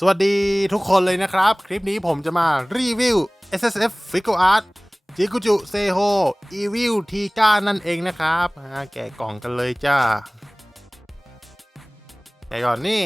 สวัสดีทุกคนเลยนะครับ คลิปนี้ผมจะมารีวิว SSF Figure Art จิกุจุเซโฮ Evil ทีก้านั่นเองนะครับอ่าแกะกล่องกันเลยจ้าแกะก่อนนี่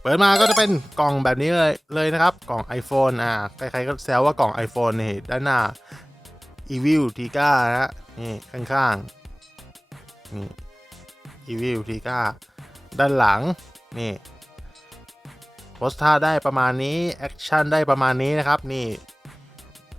เปิดมาก็จะเป็นกล่องแบบนี้เลยเลยนะครับ กล่อง iPhone อ่าใครๆก็แซวว่ากล่อง iPhone นี่ด้านหน้า Evil ทีก้านะนี่ข้างๆนี่ Evil ทีก้าด้านหลังนี่ สท่าได้ประมาณนี้ แอคชั่นได้ประมาณนี้นะครับนี่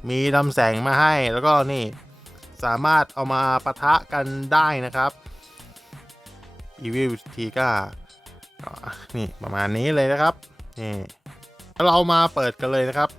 มีลำแสงมาให้แล้วก็นี่สามารถเอามาปะทะกันได้นะครับ e v i l t i g a นี่ประมาณนี้เลยนะครับนี่เรามาเปิดกันเลยนะครับ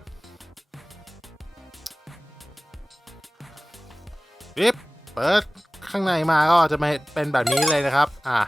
ริบเปิดข้างในมาก็จะเป็นแบบนี้เลยนะครับ อะ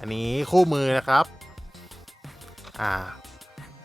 อันนี้คู่มือนะครับ อ่า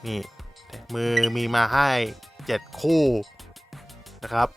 นี่มือมีมาให้ 7 คู่นะครับ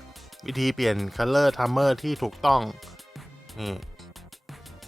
วิธีเปลี่ยน Color Timer ที่ถูกต้อง นี่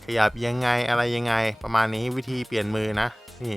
ขยับยังไงอะไรยังไงประมาณนี้วิธีเปลี่ยนมือนะ นี่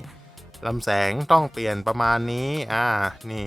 ลำแสงต้องเปลี่ยนประมาณนี้ อ่า นี่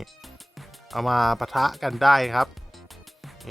เอามาปะทะกันได้ครับ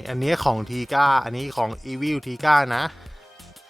อันนี้ของทีก้าอันนี้ของ Evil ทีก้านะ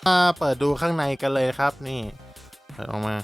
มาเปิดดูข้างในกันเลยครับ นี่เปิดออกมา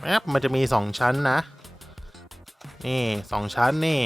แป๊บมันจะมี 2 ชั้นนะ นี่สองชั้นนี่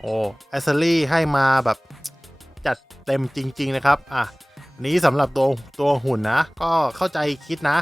โอ้แอสเซอรี่ให้มาแบบจัดเต็มจริง ๆ นะครับ อะ นี้สำหรับตัวตัวหุ่นนะ ก็เข้าใจคิดนะ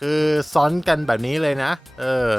คือซ้อนกันแบบนี้เลยนะ เออ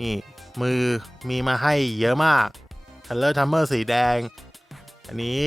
นี่ มือมีมาให้เยอะมาก Color Timer สีแดง อันนี้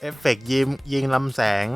เอฟเฟกยิงยิงลำแสง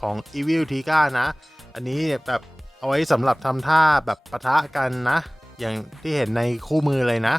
ของ Evil t i g a นะ อันนี้แบบเอาไว้สำหรับทำท่าแบบปะทะกันนะ อย่างที่เห็นในคู่มือเลยนะ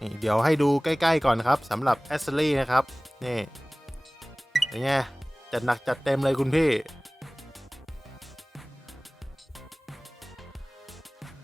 นี่เดี๋ยวให้ดูใกล้ๆก่อนครับสำหรับแอสเซอรี่นะครับ นี่เป็นไงจัดหนักจัดเต็มเลยคุณพี่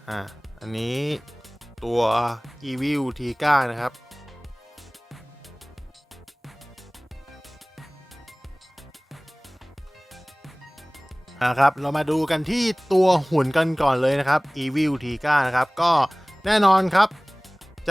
อ่า อันนี้ตัว Evil t i g a นะครับ นะครับ เรามาดูกันที่ตัวหุ่นกันก่อนเลยนะครับ Evil t i g a นะครับ ก็แน่นอนครับ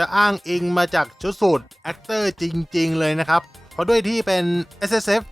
จะอ้างอิงมาจากชุดสูตรแอคเตอร์จริง ๆ เลยนะครับ เพราะด้วยที่เป็น SSF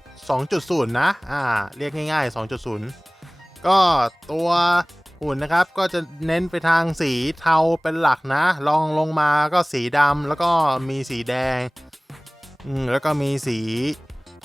2.0 นะ อ่า เรียกง่าย ๆ 2.0 ก็ตัวหุ่นนะครับ ก็จะเน้นไปทางสีเทาเป็นหลักนะลองลงมาก็สีดำแล้วก็มีสีแดง อืม แล้วก็มีสี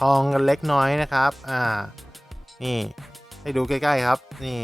ทองกันเล็กน้อยนะครับ อ่า นี่ ให้ดูใกล้ๆครับ นี่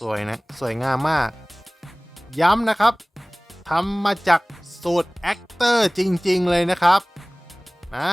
สวยนะ สวยงามมาก ย้ำนะครับทำมาจาก สูตรแอคเตอร์จริง ๆ เลยนะครับนะ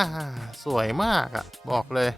สวยมากอะบอกเลย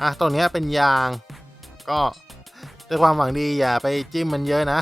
อะตรงนี้เป็นยาง ก็ด้วยความหวังดีอย่าไปจิ้มมันเยอะนะ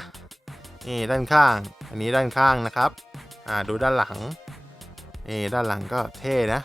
นี่ด้านข้าง อันนี้ด้านข้างนะครับ อ่าดูด้านหลัง นี่ด้านหลังก็เท่นะ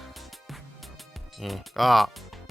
นี่ก็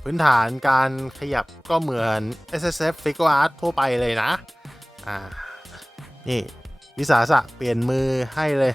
พื้นฐานการขยับก็เหมือน SSF Figure Art ทั่วไปเลยนะ อ่า นี่ วิสาสะเปลี่ยนมือให้เลย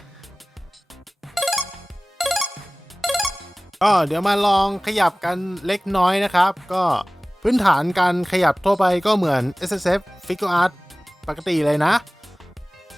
ก็เดี๋ยวมาลองขยับกันเล็กน้อยนะครับ ก็พื้นฐานการขยับทั่วไปก็เหมือน SSF Figure Art ปกติเลยนะ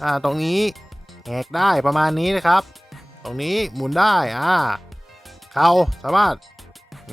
อ่า ตรงนี้แหกได้ประมาณนี้นะครับ ตรงนี้หมุนได้ อ่า เข่าสามารถ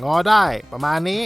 งอได้ประมาณนี้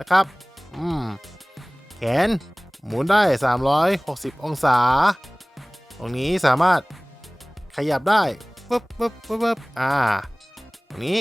นะครับ อืม แขนหมุนได้ 360 องศา ตรงนี้สามารถขยับได้ปึ๊บปึ๊บปึ๊บปึ๊บอ่า ตรงนี้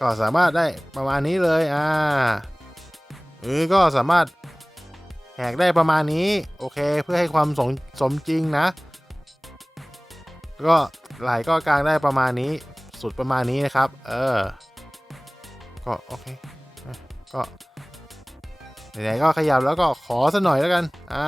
ก็สามารถได้ประมาณนี้เลยอ่ามือก็สามารถแหกได้ประมาณนี้ โอเคเพื่อให้ความสมสมจริงนะ ก็ไหลก็กลางได้ประมาณนี้ สุดประมาณนี้นะครับ เออ ก็โอเคก็ไหนๆก็ขยับแล้วก็ขอสักหน่อยแล้วกัน อ่า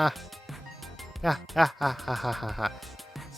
อะอะอะอะอะอะ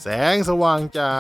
แสงสว่างจ๋า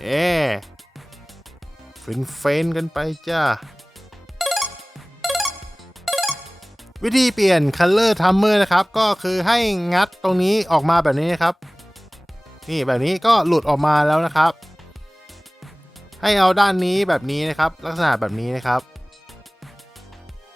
เอ๊ ฟินเฟนกันไปจ้า วิธีเปลี่ยน Color Timer นะครับ ก็คือให้งัดตรงนี้ออกมาแบบนี้นะครับ นี่แบบนี้ก็หลุดออกมาแล้วนะครับ ให้เอาด้านนี้แบบนี้นะครับ ลักษณะแบบนี้นะครับ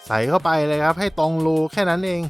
ใส่เข้าไปเลยครับ ให้ตรงรูแค่นั้นเอง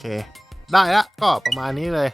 เค ได้ละก็ประมาณนี้เลย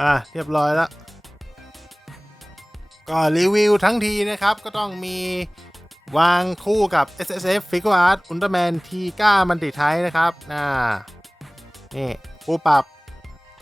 อะเรียบร้อยแล้ว ก็รีวิวทั้งทีนะครับ ก็ต้องมีวางคู่กับ S S F Figure Art Ultraman t 9มันติไทนะครับน่านี่คู่ปรับ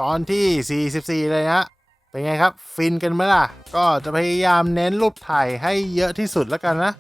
ตอนที่ 44 เลยนะ เป็นไงครับ ฟินกันไหมล่ะ ก็จะพยายามเน้นรูปถ่ายให้เยอะที่สุดแล้วกันนะ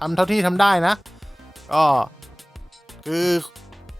ทำเท่าที่ทำได้นะ ก็คือ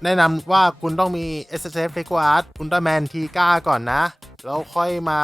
แนะนำว่าคุณต้องมี S S F Figure Art Ultraman t 9ก่อนนะ แล้วค่อยมา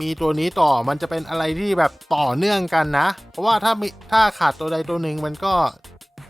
มีตัวนี้ต่อมันจะเป็นอะไรที่แบบต่อเนื่องกันนะ เพราะว่าถ้ามีถ้าขาดตัวใดตัวหนึ่งมันก็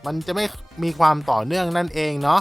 มันจะไม่มีความต่อเนื่องนั่นเองเนาะ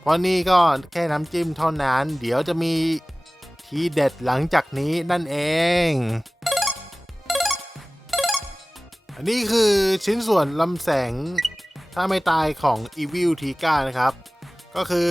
เพราะนี่ก็แค่น้ำจิ้มเท่านั้น เดี๋ยวจะมีทีเด็ดหลังจากนี้นั่นเอง อันนี้คือชิ้นส่วนลำแสงถ้าไม่ตายของ Evil t i g a นะครับ ก็คือ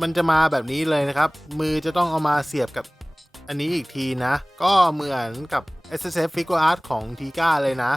มันจะมาแบบนี้เลยนะครับ มือจะต้องเอามาเสียบกับอันนี้อีกทีนะ ก็เหมือนกับ S S F Figure Art ของ t i g a เลยนะ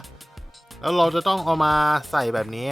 แล้วเราจะต้องเอามาใส่แบบนี้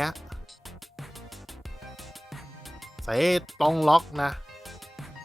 ใส่ตรงล็อกนะ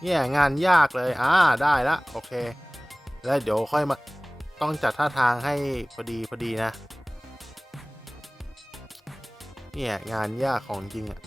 เนี่ยงานยากเลยอ่าได้ละโอเค แล้วเดี๋ยวค่อยมาต้องจัดท่าทางให้พอดีพอดีนะ เนี่ยงานยากของจริงอะ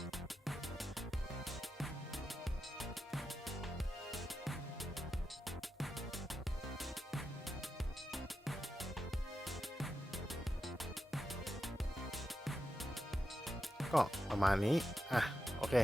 ก็ประมาณนี้ อะ โอเค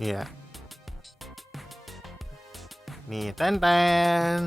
นี่แหละ นี่แตนแตน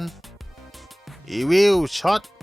อีวิลช็อต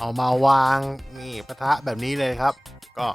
เอามาวางนี่ปะทะแบบนี้เลยครับ ก็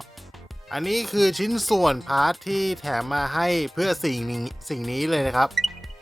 อันนี้คือชิ้นส่วนพาร์ทที่แถมมาให้เพื่อสิ่งนี้สิ่งนี้เลยนะครับ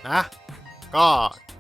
นะก็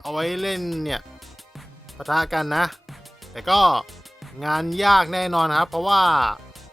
เอาไว้เล่นเนี่ยปะทะกันนะ แต่ก็งานยากแน่นอนครับ เพราะว่า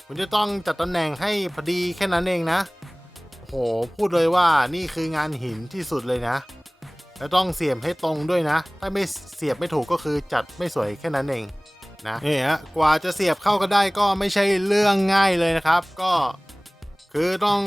คุณจะต้องจัดตำแหน่งให้พอดีแค่นั้นเองนะ โหพูดเลยว่านี่คืองานหินที่สุดเลยนะ แล้วต้องเสียบให้ตรงด้วยนะ ถ้าไม่เสียบไม่ถูกก็คือจัดไม่สวยแค่นั้นเอง นะนี่ฮะกว่าจะเสียบเข้ากันได้ก็ไม่ใช่เรื่องง่ายเลยนะครับ ก็คือต้อง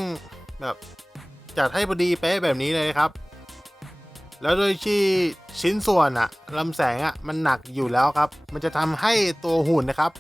แบบจัดให้พอดีเป๊ะแบบนี้เลยครับ แล้วโดยที่ชิ้นส่วนอะลำแสงอะมันหนักอยู่แล้วครับ มันจะทำให้ตัวหุ่นนะครับ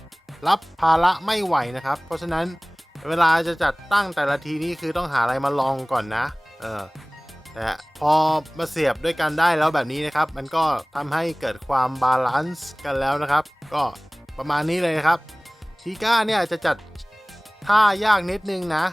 รับภาระไม่ไหวนะครับ เพราะฉะนั้นเวลาจะจัดตั้งแต่ละทีนี่คือต้องหาอะไรมาลองก่อนนะ เออ แต่พอมาเสียบด้วยกันได้แล้วแบบนี้นะครับ มันก็ทำให้เกิดความบาลานซ์กันแล้วนะครับ ก็ประมาณนี้เลยครับทีก้าเนี่ยจะจัดท่ายากนิดนึงนะ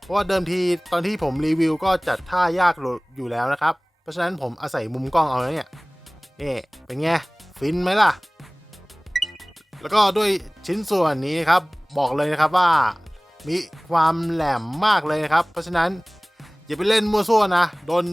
เพราะว่าเดิมทีตอนที่ผมรีวิวก็จัดท่ายากอยู่แล้วนะครับ เพราะฉะนั้นผมอาศัยมุมกล้องเอาแล้วเนี่ยนี่เป็นไงฟินไหมล่ะ แล้วก็ด้วยชิ้นส่วนนี้ครับ บอกเลยนะครับว่ามีความแหลมมากเลยนะครับ เพราะฉะนั้น อย่าไปเล่นมั่วซั่วนะ โดน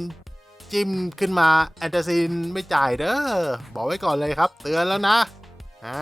จิ้มขึ้นมาแอนตาซินไม่จ่ายเด้อ บอกไว้ก่อนเลยครับ เตือนแล้วนะ อ่า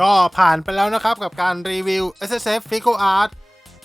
ก็ผ่านไปแล้วนะครับกับการรีวิว S S F Figure Art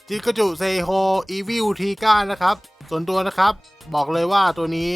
จิกจุเซโฮ Evil t i g a นะครับ ส่วนตัวนะครับ บอกเลยว่าตัวนี้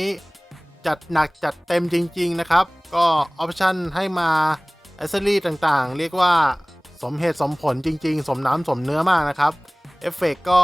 จัดหนักจัดเต็มจริง ๆ นะครับ ก็ออปชั่นให้มาอ c เซอรี่ต่างๆ เรียกว่าสมเหตุสมผลจริง ๆ สมน้ำสมเนื้อมากนะครับ เอฟเฟกก็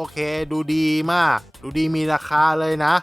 โอเค ดูดีมาก ดูดีมีราคาเลยนะ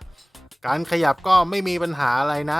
การขยับก็ไม่มีปัญหาอะไรนะ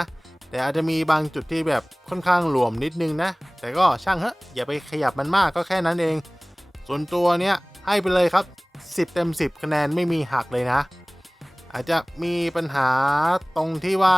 แต่อาจจะมีบางจุดที่แบบค่อนข้างหลวมนิดนึงนะ แต่ก็ช่างเถอะอย่าไปขยับมันมากก็แค่นั้นเอง ส่วนตัวเนี้ยให้ไปเลยครับ 10 เต็ม 10 คะแนนไม่มีหักเลยนะ อาจจะมีปัญหาตรงที่ว่า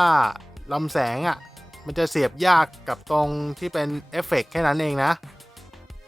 ลำแสงอะ่ะ มันจะเสียบยากกับตรงที่เป็นเอฟเฟกต์แค่นั้นเองนะ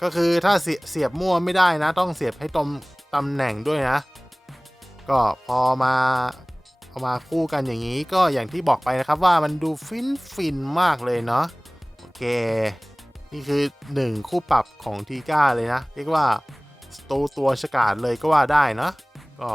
ก็คือถ้าเสียบมั่วไม่ได้นะ ต้องเสียบให้ตรง ตำแหน่งด้วยนะ ก็พอมาเอามาคู่กันอย่างนี้ก็อย่างที่บอกไปนะครับว่ามันดูฟินฟินมากเลยเนาะโอเค นี่คือ 1 คู่ปรับของทีก้าเลยนะ เรียกว่าตัวตัวฉกาดเลยก็ว่าได้เนาะก็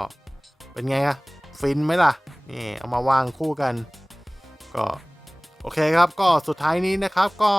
เป็นไงอะฟินไหมล่ะนี่เอามาวางคู่กันก็โอเคครับก็สุดท้ายนี้นะครับ ก็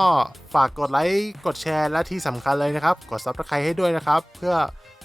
ฝากกดไลค์กดแชร์และที่สำคัญเลยนะครับ กด Subscribe ให้ด้วยนะครับ เพื่อ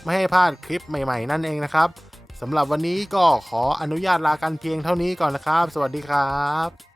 ไม่ให้พลาดคลิปใหม่ ๆ นั่นเองนะครับสำหรับวันนี้ก็ขออนุญาตลากันเพียงเท่านี้ก่อนนะครับ สวัสดีครับ